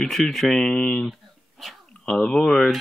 Choo choo train. All aboard.